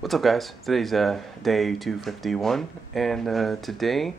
What's up guys? Today's uh, day 251 and uh, today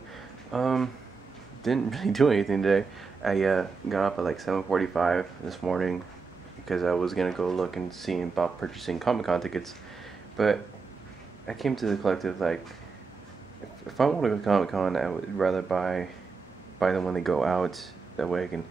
um, didn't really do anything today. I uh, got up at like 7.45 this morning because I was gonna go look and see about purchasing Comic Con tickets but I came to the collective like if, if I want to go to Comic Con I would rather buy buy them when they go out that way I can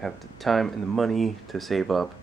have the time and the money to save up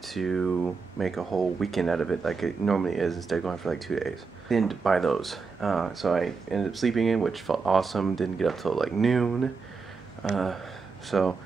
to make a whole weekend out of it like it normally is instead of going for like two days. Didn't buy those. Uh, so I ended up sleeping in, which felt awesome. Didn't get up till like noon. Uh, so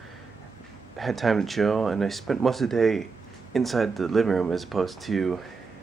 had time to chill and I spent most of the day inside the living room as opposed to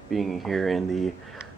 being here in the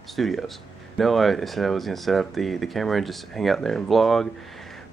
studios. No, I said I was gonna set up the, the camera and just hang out there and vlog,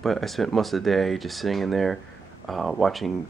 but I spent most of the day just sitting in there uh, watching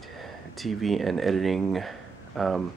TV and editing um,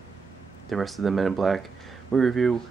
the rest of the Men in Black movie review,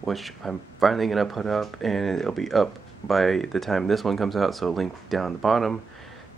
which I'm finally gonna put up, and it'll be up by the time this one comes out. So link down the bottom.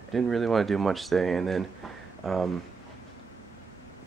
I didn't really want to do much today, and then um,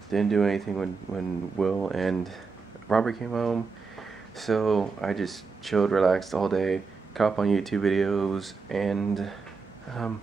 didn't do anything when when Will and Robert came home. So I just chilled, relaxed all day, caught up on YouTube videos, and um,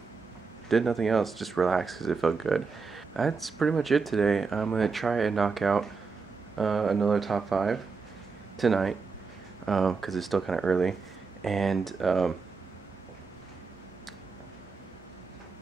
did nothing else. Just relaxed because it felt good that's pretty much it today. I'm going to try and knock out uh, another top five tonight because uh, it's still kind of early. And um,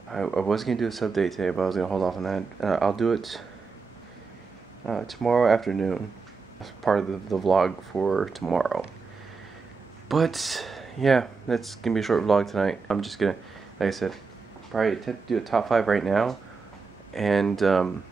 I, I, was going to do a sub date today, but I was going to hold off on that. Uh, I'll do it uh, tomorrow afternoon. That's part of the, the vlog for tomorrow. But yeah, that's going to be a short vlog tonight. I'm just going to, like I said, probably attempt to do a top five right now and um,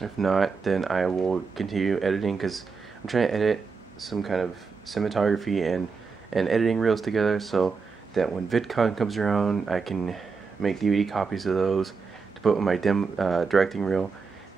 if not then I will continue editing because I'm trying to edit some kind of cinematography and and editing reels together so that when VidCon comes around I can make DVD copies of those to put with my dem, uh, directing reel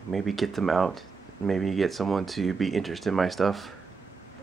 maybe get them out maybe get someone to be interested in my stuff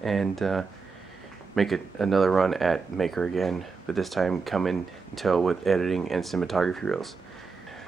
and uh, make it another run at Maker again but this time come in until with editing and cinematography reels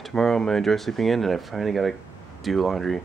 tomorrow I'm gonna enjoy sleeping in, and I finally gotta do laundry.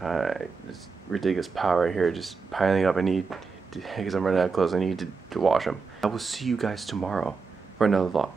Uh, it's ridiculous pile right here, just piling up. I need because I'm running out of clothes. I need to, to wash them. I will see you guys tomorrow for another vlog.